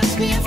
to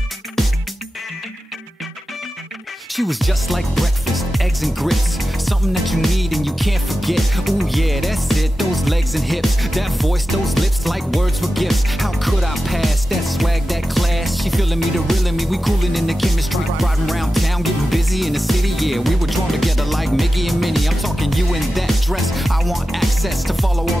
She was just like breakfast, eggs and grits. Something that you need and you can't forget. Ooh, yeah, that's it. Those legs and hips. That voice, those lips, like words were gifts. How could I pass that swag, that class? She feeling me, the real me. We cooling in the chemistry. Riding around town, getting busy in the city. Yeah, we were drawn together like Mickey and Minnie. I'm talking you in that dress. I want access to follow all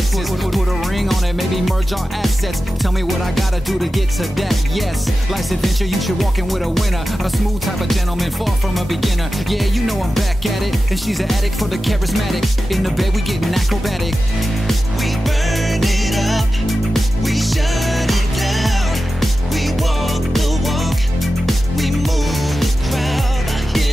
chances. Put a ring on it, maybe merge our assets. Tell me what I gotta do to get to that. Yes, life's adventure, you should walk in with a winner. A smooth type of gentleman, far from a beginner. Yeah, you know I'm back at it. And she's an addict for the charismatic. In the bed, we getting acrobatic. We burn